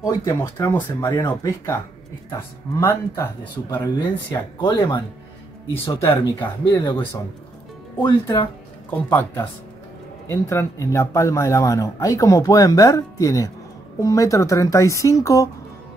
Hoy te mostramos en Mariano Pesca estas mantas de supervivencia Coleman isotérmicas. Miren lo que son. Ultra compactas. Entran en la palma de la mano. Ahí como pueden ver tiene un metro 35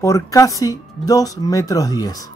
por casi 2 metros 10.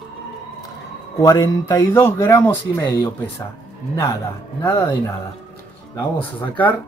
42 gramos y medio pesa. Nada, nada de nada. La vamos a sacar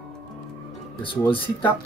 de su bolsita.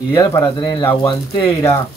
Ideal para tener en la guantera,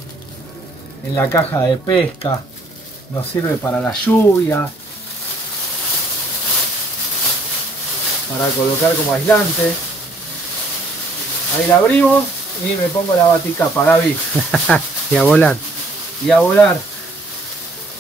en la caja de pesca. Nos sirve para la lluvia. Para colocar como aislante. Ahí la abrimos y me pongo la baticapa, Gaby. y a volar. Y a volar.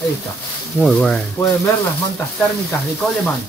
Ahí está. Muy bueno. Pueden ver las mantas térmicas de Coleman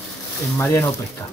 en Mariano Pesca.